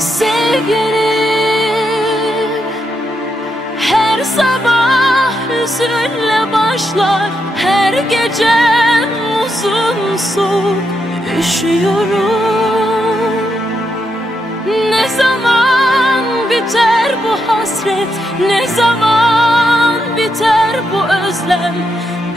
Sevgilim Her sabah hüzünle başlar Her gecem uzun soğuk Üşüyorum. Ne zaman biter bu hasret Ne zaman biter bu özlem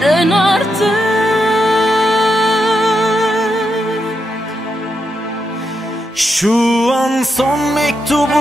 Dön artık son mektubun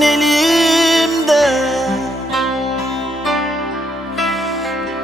elimde.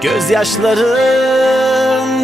Gözyaşların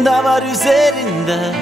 da var üzerinde.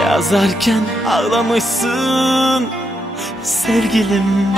Yazarken ağlamışsın sevgilim.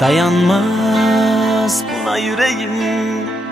Dayanmaz buna yüreğim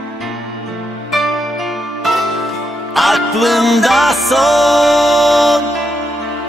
Aklımda son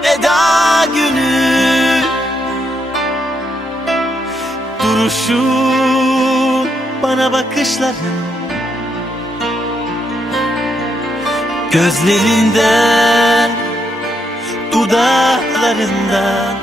veda günü. Duruşun bana bakışların. Gözlerinden Dudaklarından.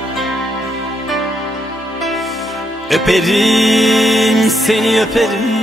Öperim seni öperim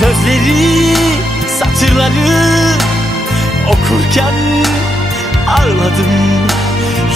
Sözleri, satırları Okurken ağladım.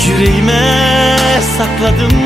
Yüreğime sakladım.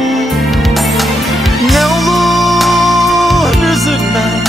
Ne olur üzülme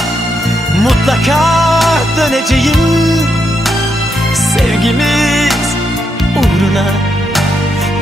Mutlaka döneceğim. Sevgimiz uğruna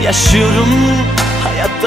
Yaşıyorum, hayattayım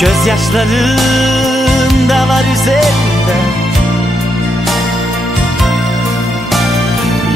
Gözyaşların da var üzerinde.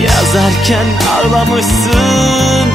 Yazarken ağlamışsın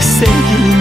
sevgilim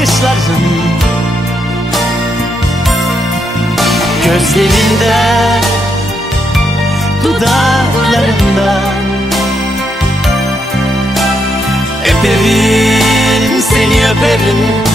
bakışların Gözlerinde Dudaklarından Öperim seni öperim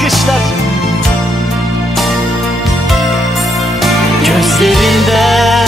bana bakışların Gözlerinde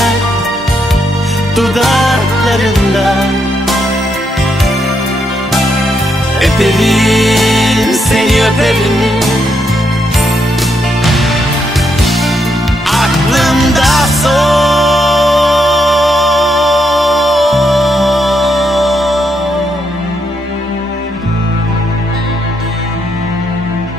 Dudaklarında Öperim